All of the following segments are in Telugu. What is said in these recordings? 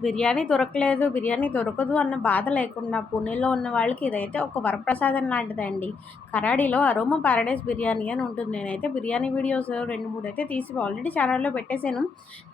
బిర్యానీ దొరకలేదు బిర్యానీ దొరకదు అన్న బాధ లేకుండా పూణేలో ఉన్న వాళ్ళకి ఇదైతే ఒక వరప్రసాదం లాంటిదండి. కరాడీలో అరోమా పారడైస్ బిర్యానీ అని ఉంటుంది. నేనైతే బిర్యానీ వీడియోస్ రెండు మూడు అయితే తీసి ఆల్రెడీ ఛానల్లో పెట్టేశాను.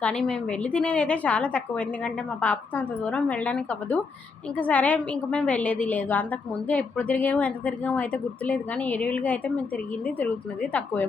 కానీ మేము వెళ్ళి తినేది అయితే చాలా తక్కువ. ఎందుకంటే మా పాపతో అంత దూరం వెళ్ళడానికి అవ్వదు. ఇంకా సరే ఇంకా మేము వెళ్ళేది లేదు. అంతకు ముందు ఎప్పుడు తిరిగాము ఎంత తిరిగాము అయితే గుర్తులేదు. కానీ ఏరియాలుగా అయితే మేము తిరిగింది తిరుగుతున్నది తక్కువే.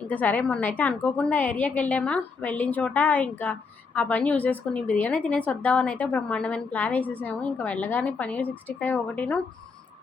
ఇంకా సరే మొన్న అయితే అనుకోకుండా ఏరియాకి వెళ్ళామా? వెళ్ళిన చోట ఇంకా ఆ పని యూజ్ చేసుకుని బిర్యానీ తినేసి వద్దామని అయితే బ్రహ్మాండమైన ప్లాన్ వేసేసాము. ఇంకా వెళ్ళగానే పన్నీర్ సిక్స్టీ ఫైవ్ ఒకటిను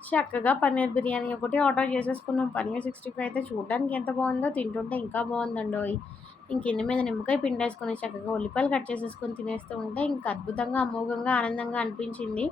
చక్కగా పన్నీర్ బిర్యానీ ఒకటి ఆర్డర్ చేసేసుకున్నాం. పన్నీర్ సిక్స్టీ ఫైవ్ అయితే చూడడానికి ఎంత బాగుందో తింటుంటే ఇంకా బాగుందండి ఇంక మీద నిమ్మకాయ పిండేసుకొని చక్కగా ఉల్లిపాయలు కట్ చేసేసుకొని తినేస్తూ ఉంటే ఇంకా అద్భుతంగా అమోఘంగా ఆనందంగా అనిపించింది.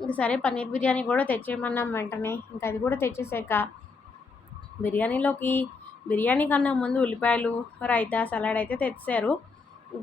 ఇంక సరే పన్నీర్ బిర్యానీ కూడా తెచ్చేయమన్నాం వెంటనే. ఇంకా అది కూడా తెచ్చేసాక బిర్యానీలోకి బిర్యానీ కన్నా ముందు ఉల్లిపాయలు రైతా సలాడ్ అయితే తెచ్చారు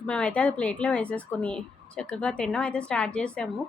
మేమైతే అది ప్లేట్లో వేసేసుకొని చక్కగా తినడం అయితే స్టార్ట్ చేసాము.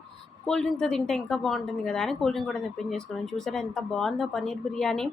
కూల్ డ్రింక్తో తింటే ఇంకా బాగుంటుంది కదా అని కూల్ డ్రింక్ కూడా తెప్పించేసుకున్నాం చూసారా ఎంత బాగుందో పన్నీర్ బిర్యానీ.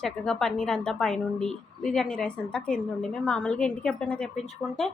చక్కగా పన్నీర్ అంతా పైనుండి బిర్యానీ రైస్ అంతా కింద ఉండి మేము మామూలుగా ఇంటికి ఎప్పుడైనా తెప్పించుకుంటే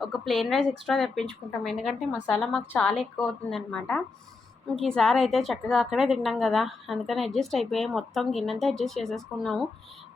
ఒక ప్లెయిన్ రైస్ ఎక్స్ట్రా తెప్పించుకుంటాం. ఎందుకంటే మసాలా మాకు చాలా ఎక్కువ అవుతుంది అనమాట ఇంక ఈసారి అయితే చక్కగా అక్కడే తిన్నాం కదా. అందుకని అడ్జస్ట్ అయిపోయి మొత్తం గిన్నెంతా అడ్జస్ట్ చేసేసుకున్నాము.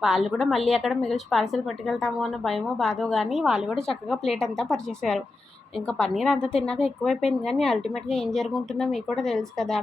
వాళ్ళు కూడా మళ్ళీ అక్కడ మిగిల్చి పార్సల్ పట్టుకెళ్తాము అన్న భయమో బాధో కానీ వాళ్ళు కూడా చక్కగా ప్లేట్ అంతా పరిచేసారు. ఇంకా పన్నీర్ అంతా తిన్నాక ఎక్కువైపోయింది కానీ అల్టిమేట్గా ఏం జరుగుతుందో మీకు కూడా తెలుసు కదా.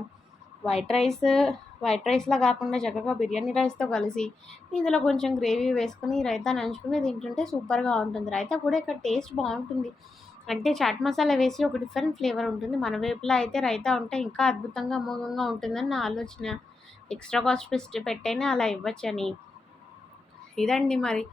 వైట్ రైస్ వైట్ రైస్లా కాకుండా చక్కగా బిర్యానీ రైస్తో కలిసి ఇందులో కొంచెం గ్రేవీ వేసుకుని రైతా నంచుకుని తింటుంటే సూపర్గా ఉంటుంది. రైతా కూడా ఇక్కడ టేస్ట్ బాగుంటుంది. అంటే చాట్ మసాలా వేసి ఒక డిఫరెంట్ ఫ్లేవర్ ఉంటుంది. మన వైపులో అయితే రైతా ఉంటే ఇంకా అద్భుతంగా అమోఘంగా ఉంటుందని నా ఆలోచన. ఎక్స్ట్రా కాస్ట్ పెస్ట్ పెట్టైనా అలా ఇవ్వచ్చని. ఇదండి మరి.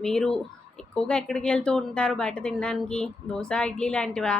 మీరు ఎక్కువగా ఎక్కడికి వెళ్తూ ఉంటారు బయట తినడానికి? దోశ ఇడ్లీ లాంటివా?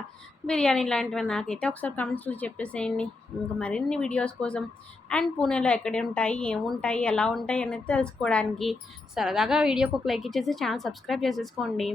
బిర్యానీ లాంటివా? నాకైతే ఒకసారి కమెంట్స్లో చెప్పేసేయండి. ఇంకా మరిన్ని వీడియోస్ కోసం అండ్ పూణేలో ఎక్కడ ఉంటాయి? ఏముంటాయి? ఎలా ఉంటాయి? అనేది తెలుసుకోవడానికి. సరదాగా వీడియోకి ఒక లైక్ ఇచ్చేసి ఛానల్ సబ్స్క్రైబ్ చేసేసుకోండి.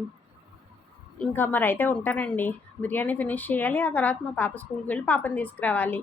ఇంకా మరి అయితే ఉంటానండి. బిర్యానీ ఫినిష్ చేయాలి ఆ తర్వాత మా పాప స్కూల్కి వెళ్ళి పాపని తీసుకురావాలి.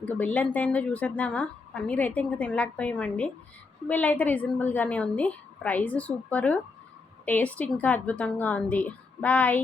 ఇంకా బిల్ ఎంత అయిందో చూసేద్దామా? పన్నీర్ అయితే ఇంకా తినలేకపోయామండి. బిల్ అయితే రీజనబుల్గానే ఉంది. ప్రైస్ సూపర్ టేస్ట్ ఇంకా అద్భుతంగా ఉంది. బాయ్.